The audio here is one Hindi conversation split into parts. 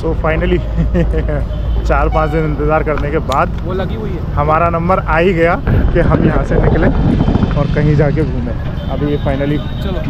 सो फाइनली चार पाँच दिन इंतज़ार करने के बाद वो लगी हुई है। हमारा नंबर आ ही गया कि हम यहाँ से निकलें और कहीं जाके घूमें। अभी ये फाइनली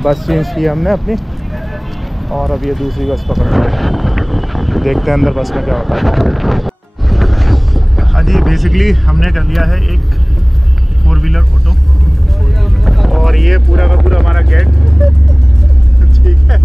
बस चेंज की हमने अपनी और अब ये दूसरी बस पकड़ रहे देखते हैं अंदर बस में क्या होता है। हाँ जी बेसिकली हमने कर लिया है एक फोर व्हीलर ऑटो और ये पूरा का पूरा हमारा गेट ठीक है।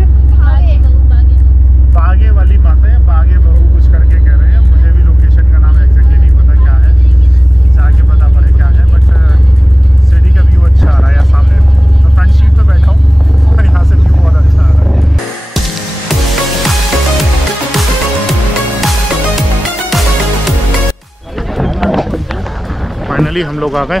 फाइनली हम लोग आ गए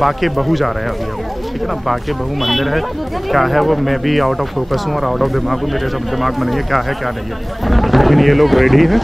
बाके बहू जा रहे हैं अभी हम। ठीक है ना? बाके बहू मंदिर है। क्या है वो? मैं भी आउट ऑफ़ फोकस हूँ और आउट ऑफ़ दिमाग हूँ। मेरे सब दिमाग में नहीं है क्या है क्या नहीं है। लेकिन ये लोग रेडी हैं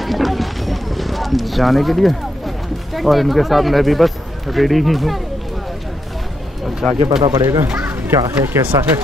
जाने के लिए। और इनके साथ मैं भी बस रेडी ही हूँ। जाके पता पड़ेगा क्या है कैसा है।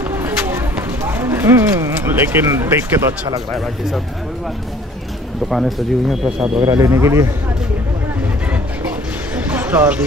हम्म, लेकिन देख के तो अच्छा लग रहा है बाकी सब। दुकानें सजी हुई हैं प्रसाद वगैरह लेने के लिए। स्टार दी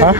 हाँ?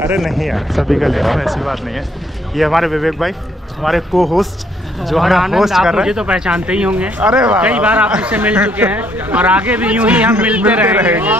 अरे नहीं यार सभी का ले रहा हूँ ऐसी बात नहीं है ये हमारे विवेक भाई हमारे को होस्ट जो और हमें आनंद होस्ट आप कर रहे मुझे हैं। तो पहचानते ही होंगे। अरे वाह कई बार आप मुझसे मिल चुके हैं और आगे भी यूँ ही हम मिलते मिलते रहेंगे।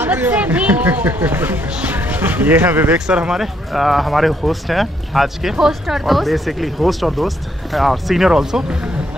ये हैं विवेक सर हमारे आ, हमारे होस्ट हैं आज के। होस्ट और और दोस्त। बेसिकली होस्ट और दोस्त और सीनियर ऑल्सो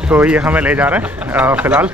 तो ये हमें ले जा रहे हैं फ़िलहाल।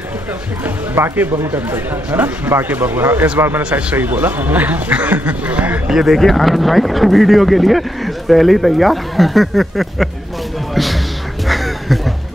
बाकी बहू टेंपल है ना? बाकी बहू हाँ इस बार मैंने शायद सही बोला। ये देखिए आनंद भाई वीडियो के लिए पहले ही तैयार।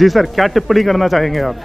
जी सर क्या टिप्पणी करना चाहेंगे आप?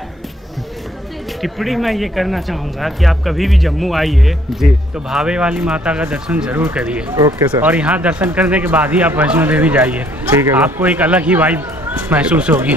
टिप्पणी मैं ये करना चाहूँगा कि आप कभी भी जम्मू आइए जी। तो भावे वाली माता का दर्शन ज़रूर करिए। Okay sir. और यहाँ दर्शन करने के बाद ही आप वैष्णो देवी जाइए। ठीक है आपको एक अलग ही वाइब महसूस होगी।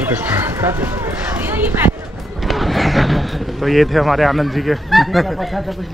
तो ये थे हमारे आनंद जी के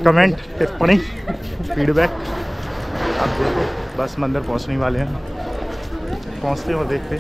कमेंट टिप्पणी फीडबैक अब देखो बस मंदिर पहुँचने वाले हैं। पहुँचते और देखते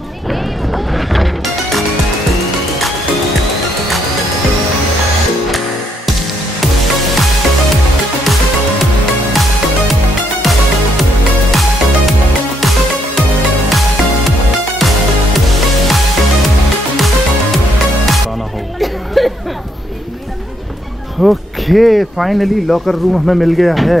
ओके फाइनली लॉकर रूम हमें मिल गया है।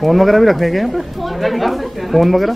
फ़ोन वगैरह भी रखने के यहाँ पे? फ़ोन वगैरह?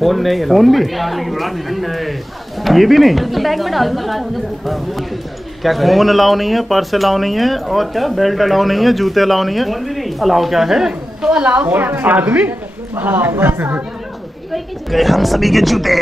फ़ोन नहीं फ़ोन भी? ये भी नहीं? डाल क्या फ़ोन अलाउ नहीं है पर्स अलाउ नहीं है और क्या? बेल्ट अलाउ नहीं है जूते अलाउ नहीं है। अलाउ क्या है? तो अलाउ क्या है? आदमी? गए हम सभी के जूते।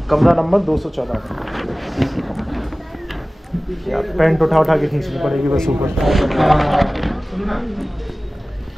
कमरा नंबर दो सौ चौदह। पेंट उठा उठा के खींचनी पड़ेगी बस ऊपर।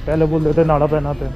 पहले बोल देते नाड़ा पहनाते। हैं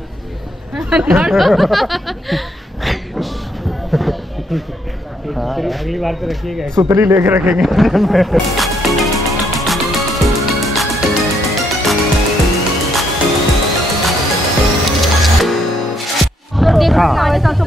अगली बार तो रखिएगा। सुतली लेके रखेंगे।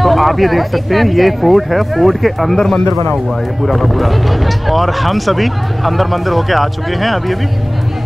तो आप ये देख सकते हैं ये फोर्ट है फोर्ट के अंदर मंदिर बना हुआ है ये पूरा का पूरा। और हम सभी अंदर मंदिर होके आ चुके हैं अभी अभी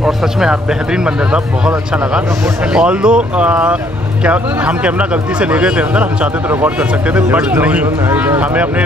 और सच में यार बेहतरीन मंदिर था बहुत अच्छा लगा। ऑल दो क्या हम कैमरा गलती से ले गए थे अंदर, हम चाहते तो रिकॉर्ड कर सकते थे बट नहीं। हमें अपने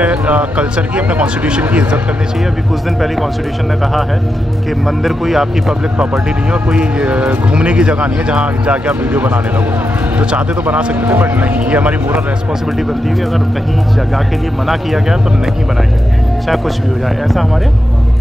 कल्चर की, अपने कॉन्स्टिट्यूशन की इज़्ज़त करनी चाहिए। अभी कुछ दिन पहले कॉन्स्टिट्यूशन ने कहा है कि मंदिर कोई आपकी पब्लिक प्रॉपर्टी नहीं है और कोई घूमने की जगह नहीं है जहाँ जाके आप वीडियो बनाने लगो। तो चाहते तो बना सकते थे बट नहीं। ये हमारी मोरल रेस्पॉन्सिबिलिटी बनती है कि अगर कहीं जगह के लिए मना किया गया तो नहीं बनाएँगे। चाहे कुछ भी हो जाए, ऐसा हमारे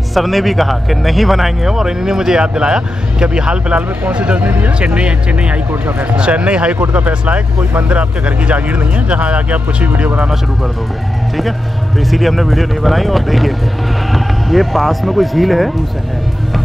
सर ने भी कहा कि नहीं बनाएँगे हम और इन्होंने मुझे याद दिलाया कि अभी हाल फ़िलहाल में कौन से जज ने दिया चेन्नई चेन्नई हाई कोर्ट का फैसला चेन्नई हाई कोर्ट का फैसला है कि कोई मंदिर आपके घर की जागीर नहीं है जहाँ आके आप कुछ भी वीडियो बनाना शुरू कर दोगे ठीक है? तो इसीलिए हमने वीडियो नहीं बनाई और देखिए ये पास में कोई झील है?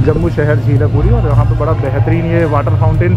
जम्मू शहर। झील है पूरी और यहाँ पर बड़ा बेहतरीन ये वाटर फाउंटेन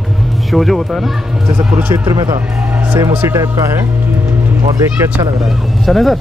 शो जो होता है ना जैसे कुरुक्षेत्र में था सेम उसी टाइप का है और देख के अच्छा लग रहा है। चले सर?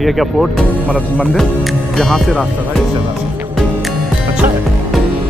ये क्या पोर्ट? मतलब मंदिर? जहाँ से रास्ता था इस जगह से। अच्छा है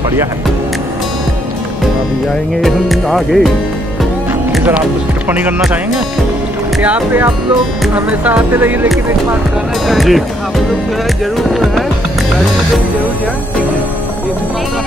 बढ़िया है। अभी आएँगे हम आगे। सर आप कुछ टिप्पणी करना चाहेंगे? यहाँ पे आप लोग हमेशा आते रहिए लेकिन एक बात कहना जी। चाहिए आप लोग जो है ज़रूर जो है ज़रूर जाए। है?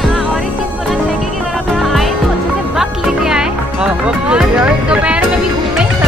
हाँ और एक चीज़ बोलना चाहिए कि अगर आप यहाँ आए तो अच्छे से वक्त लेके आए। हाँ और दोपहर में भी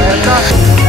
ऐसा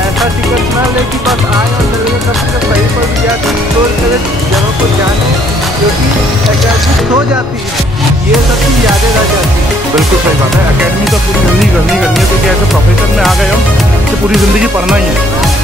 ऐसा टिकट ना ले कि बस आए और चले गए। कम से कम कहीं पर भी जाए एक्सप्लोर करें जगह को जाने क्योंकि एकेडमी हो जाती है। ये सब चीज़ यादें रह जाती है। बिल्कुल सही बात है। एकेडमी तो पूरी ज़िंदगी करनी करनी है। क्योंकि ऐसे प्रोफेशन में आ गए हम कि पूरी ज़िंदगी पढ़ना ही है।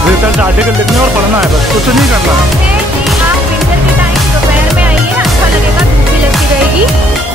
रिसर्च आर्टिकल लिखने और पढ़ना है बस कुछ नहीं करना। है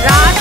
है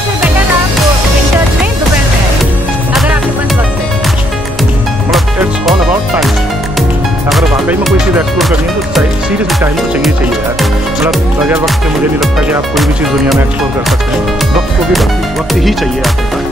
चीज़ एक्सप्लोर करनी है तो सीरियसली टाइम तो चाहिए चाहिए यार। मतलब बगैर वक्त के मुझे नहीं लगता कि आप कोई भी चीज़ दुनिया में एक्सप्लोर कर सकते हैं वक्त को भी वक्त वक्त ही चाहिए आपके पास।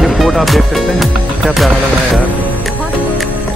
ये बोट आप देख सकते हैं। क्या प्यारा लग रहा है यार।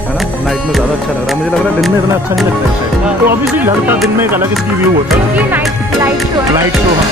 है ना? नाइट में ज़्यादा अच्छा लग रहा है। मुझे लग रहा है दिन में इतना अच्छा नहीं लगता है तो ऑब्वियसली लगता दिन में एक अलग इसकी व्यू होता है। है। लाइट शो हाँ।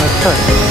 अच्छा है।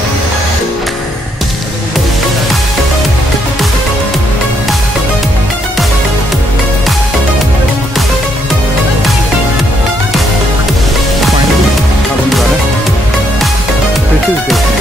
Fishes देखने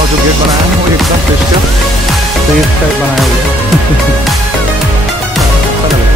और जो गेट बनाया है वो एकदम फ़िश का पेस्ट टाइप बनाया हुआ है लग रहा है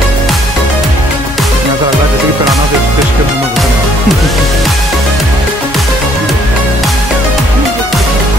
ऐसा लग रहा है जैसे कि पिराना फ़िश फ़िश के मुँह में घुसना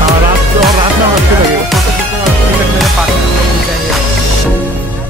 हाँ रात और रात में अच्छे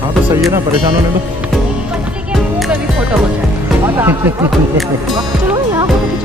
हाँ तो सही है ना परेशान होने दो। मछली के मुँह में भी फ़ोटो हो जाए। चलो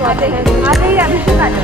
हैं।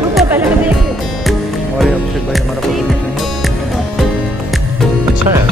रुको पहले मैं देख और अभिषेक भाई हमारा अच्छा है।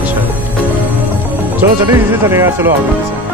अच्छा है। चलो चलिए इसी चलेगा। चलो आओ से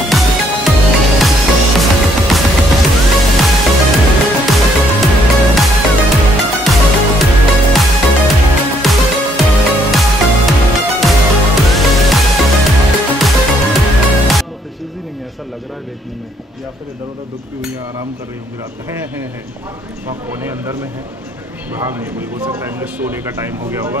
सोने का टाइम हो गया होगा।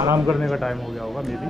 आराम करने का टाइम हो गया होगा मे बी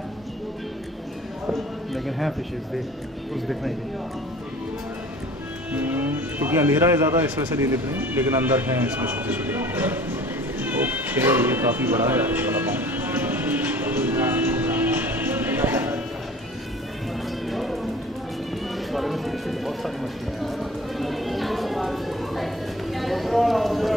लेकिन हैं फिशेज देख कुछ दिख नहीं हम्म, क्योंकि अंधेरा है ज़्यादा इस वजह से नहीं दिख रही। लेकिन अंदर हैं इसमें छोटे छोटे ओके ये काफ़ी बड़ा है बड़ा पाँव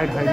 डाइट हाई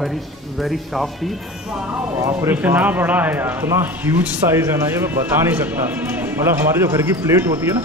वेरी वेरी शार्प टी बाप रे इतना बड़ा है यार। इतना ह्यूज साइज़ है ना ये मैं बता नहीं सकता। मतलब हमारे जो घर की प्लेट होती है ना।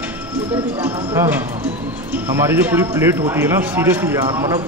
हाँ हाँ हाँ। हमारी जो पूरी प्लेट होती है ना सीरियसली यार मतलब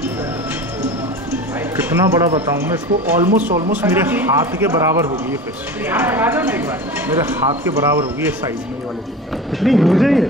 कितना बड़ा बताऊँ मैं इसको ऑलमोस्ट ऑलमोस्ट मेरे हाथ के बराबर होगी ये फ़िश मेरे हाथ के बराबर होगी ये साइज़ में ये वाली कितनी ह्यूज है ये।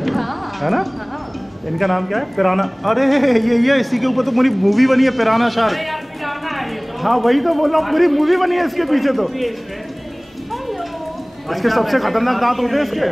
है। ना? हाँ। इनका नाम क्या है? पिराना। अरे ये ये इसी के ऊपर तो पूरी मूवी बनी है पिराना शार्क है तो। हाँ वही तो बोल रहा हूँ पूरी मूवी बनी है इसके पीछे तो। इसके सबसे खतरनाक दांत होते हैं इसके।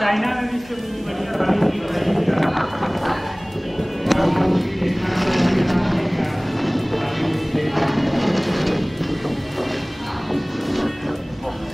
चाइना में भी इसके मूवी बनी बनी हुई है।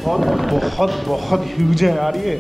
बहुत बहुत बहुत ह्यूज है यार ये।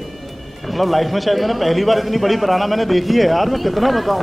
मतलब लाइफ में शायद मैंने पहली बार इतनी बड़ी पिराना मैंने देखी है यार, मैं कितना बताऊँ?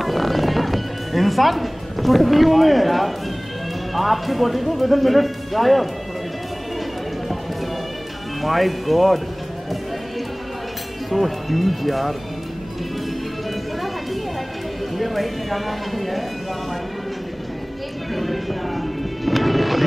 इंसान चुटकियों में। आपकी बॉडी को विद इन मिनट गायब। माय गॉड सो ह्यूज यार।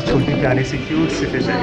छोटी प्यारी सी क्यूट सी फ़िश है।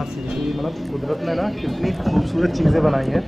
यार सीरियसली मतलब कुदरत ने ना कितनी खूबसूरत चीज़ें बनाई हैं।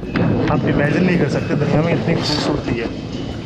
आप इमेजिन नहीं कर सकते, दुनिया में इतनी खूबसूरती है।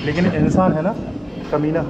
लेकिन इंसान है ना, कमीना।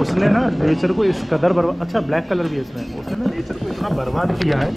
उसने ना नेचर को इस कदर बर्बाद अच्छा ब्लैक कलर भी है इसमें। उसने ना नेचर को इतना बर्बाद किया है,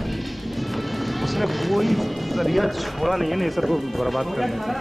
उसने कोई ज़रिया छोड़ा नहीं है नेचर को बर्बाद करने का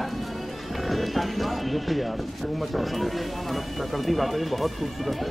यार मच मतलब प्रकृति वाकई बहुत खूबसूरत है।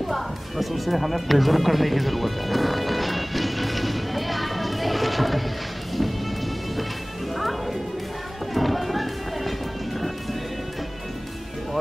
बस उसे हमें प्रिजर्व करने की ज़रूरत है।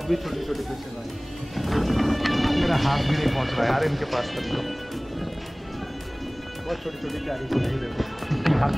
और भी छोटी छोटी फिशेज आई मेरा हाथ भी नहीं पहुँच रहा है यार इनके पास तक तो। बहुत छोटी छोटी प्यारी नहीं देखो। हाथ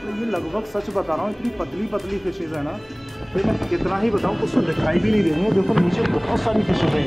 तो ये लगभग सच बता रहा हूँ इतनी पतली पतली फिशेज है ना फिर मैं कितना ही बताऊँ कुछ तो दिखाई भी नहीं दे रही है। देखो नीचे बहुत सारी फिशेज है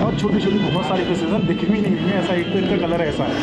बहुत छोटी छोटी बहुत सारी फिशेज हैं दिख भी नहीं रही है ऐसा एक तो इनका कलर ऐसा। है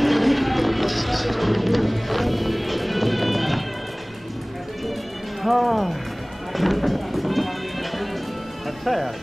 हाँ अच्छा यार।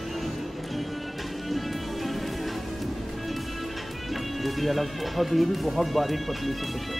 ये भी अलग बहुत, ये भी बहुत बारीक पतली सी फ़िश है।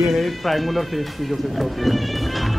ये है एक ट्रायंगुलर फेस की जो फ़िश होती है।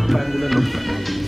ट्रायंगुलर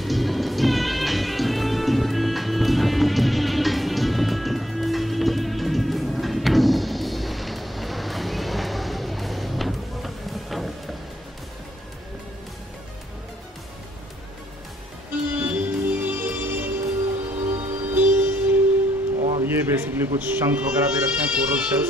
शंख वगैरह दे रखे हैं कोरल शेल्स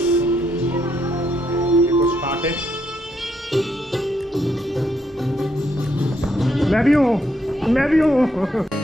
कुछ कांटे। मैं भी हूँ, मैं भी हूँ।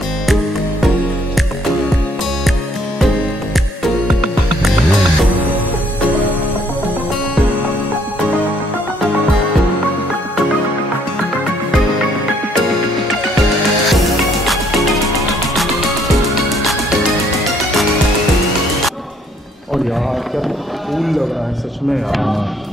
लग रहा है, सच में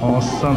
औसम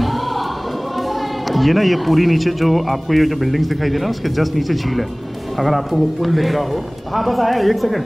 ये ना, ये पूरी नीचे जो आपको ये जो बिल्डिंग्स दिखाई दे रहा है उसके जस्ट नीचे झील है। अगर आपको वो पुल दिख रहा हो हाँ बस आया, एक सेकंड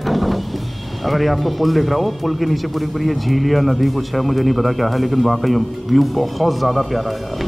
अगर ये आपको पुल दिख रहा हो, पुल के नीचे पूरी पूरी ये झील या नदी कुछ है, मुझे नहीं पता क्या है, लेकिन वाकई व्यू बहुत ज़्यादा प्यारा है यार।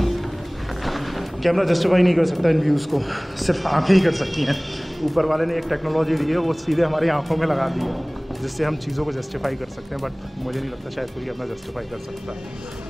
कैमरा जस्टिफाई नहीं कर सकता इन व्यूज़ को, सिर्फ़ आँखें ही कर सकती हैं। ऊपर वाले ने एक टेक्नोलॉजी दी है, वो सीधे हमारी आँखों में लगा दी है। जिससे हम चीज़ों को जस्टिफाई कर सकते हैं बट मुझे नहीं लगता शायद कोई अपना जस्टिफाई कर सकता।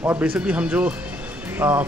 और बेसिकली हम जो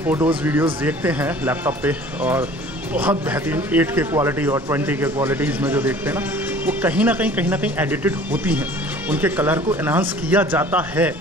फ़ोटोज़ वीडियोज़ देखते हैं लैपटॉप पे, और बहुत बेहतरीन एट के क्वालिटी और ट्वेंटी के क्वालिटीज़ में जो देखते हैं ना, वो कहीं ना कहीं कहीं ना कहीं एडिटेड होती हैं। उनके कलर को एनहांस किया जाता है।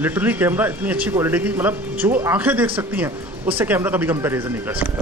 लिटरली कैमरा इतनी अच्छी क्वालिटी की मतलब जो आँखें देख सकती हैं, उससे कैमरा कभी कंपैरिजन नहीं कर सकता।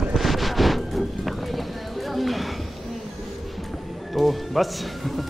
तो बस।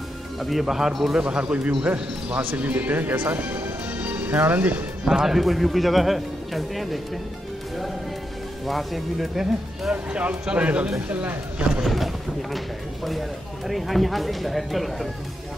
अभी ये बाहर बोल रहे बाहर कोई व्यू है वहाँ से भी लेते हैं कैसा है? है आनंद जी बाहर भी कोई व्यू की जगह है? चलते हैं देखते हैं। वहाँ से भी व्यू लेते हैं। चलो चलो चलते हैं। यहाँ से अरे हाँ यहाँ से। चलो चलो।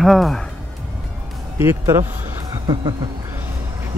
हाँ एक तरफ़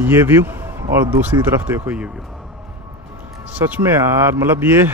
ये व्यू और दूसरी तरफ़ देखो ये व्यू सच में यार मतलब ये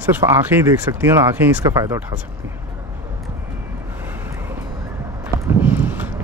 सिर्फ़ आँखें ही देख सकती हैं और आँखें ही इसका फ़ायदा उठा सकती हैं।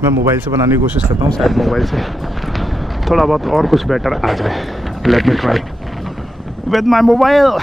मैं मोबाइल से बनाने की कोशिश करता हूँ, शायद मोबाइल से थोड़ा बहुत और कुछ बेटर आ जाए। Let me try with my mobile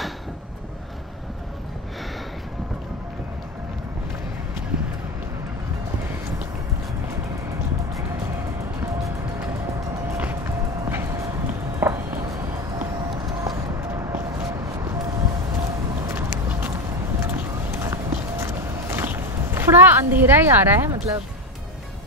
अंधेरा ही आ रहा है मतलब।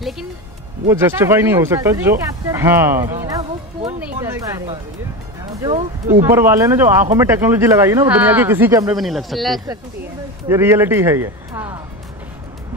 लेकिन वो जस्टिफाई नहीं हो सकता जो हाँ। वो फ़ोन नहीं कर पा रहे। जो ऊपर वाले ने जो आँखों में टेक्नोलॉजी लगाई है ना वो दुनिया के हाँ। किसी कैमरे में नहीं लग लग सकती सकती है। ये रियलिटी है ये। हाँ।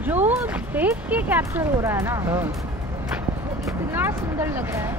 जो देख के कैप्चर हो रहा है ना वो इतना सुंदर लग रहा है।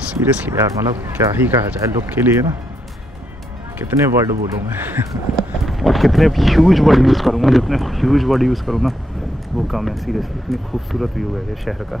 सीरियसली यार मतलब क्या ही कहा जाए लुक के लिए ना। कितने वर्ड बोलूँ मैं? और कितने ह्यूज वर्ड यूज़ करूँगा जितने ह्यूज वर्ड यूज़ करूँ ना वो कम है सीरियसली इतनी खूबसूरत व्यू है ये शहर का।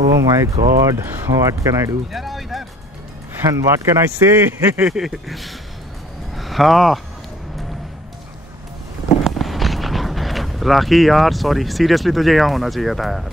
ओह my god what can I do and what can I say हाँ। राखी यार सॉरी सीरियसली तुझे यहाँ होना चाहिए था यार।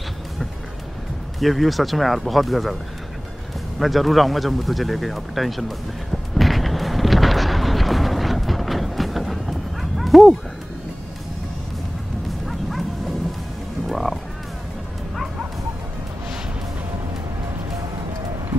ये व्यू सच में यार बहुत गजब है। मैं ज़रूर आऊँगा जब मैं तुझे लेके यहाँ पे टेंशन मत ले.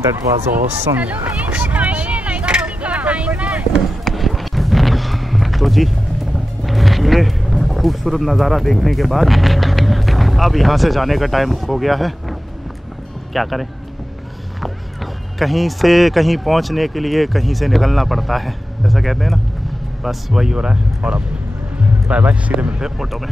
That was awesome. तो जी ये खूबसूरत नज़ारा देखने के बाद अब यहाँ से जाने का टाइम हो गया है। क्या करें? कहीं से कहीं पहुँचने के लिए कहीं से निकलना पड़ता है ऐसा कहते हैं ना। बस वही हो रहा है और अब बाय बाय सीधे मिलते हैं ऑटो में।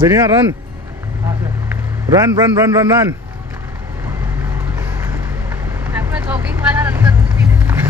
जनिया run run run run run run वाला रन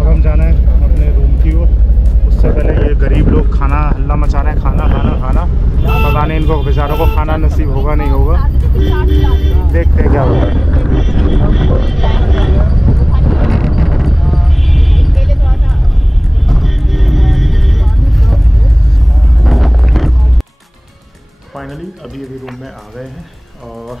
फाइनली अभी अभी रूम में आ गए हैं और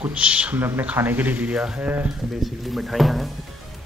कुछ हमने अपने खाने के लिए लिया है। बेसिकली मिठाइयाँ हैं।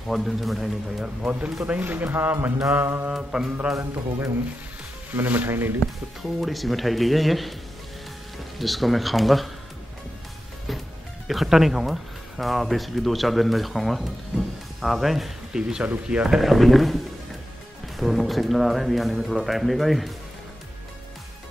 बहुत दिन से मिठाई नहीं खाई यार। बहुत दिन तो नहीं, लेकिन हाँ महीना पंद्रह दिन तो हो गए होंगे। मैंने मिठाई नहीं ली। तो थोड़ी सी मिठाई ली है ये, जिसको मैं खाऊँगा। इकट्ठा नहीं खाऊँगा। हाँ बेसिकली दो चार दिन में खाऊँगा। आ गए टीवी चालू किया है अभी। अभी तो नो सिग्नल आ रहे हैं। अभी आने में थोड़ा टाइम लेगा ये।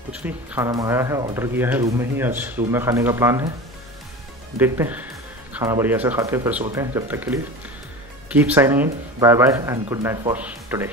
कुछ नहीं, खाना मंगाया है ऑर्डर किया है रूम में ही आज रूम में खाने का प्लान है। देखते हैं, खाना बढ़िया से खाते हैं, फिर सोते हैं, जब तक के लिए। Keep signing in bye bye and good night for today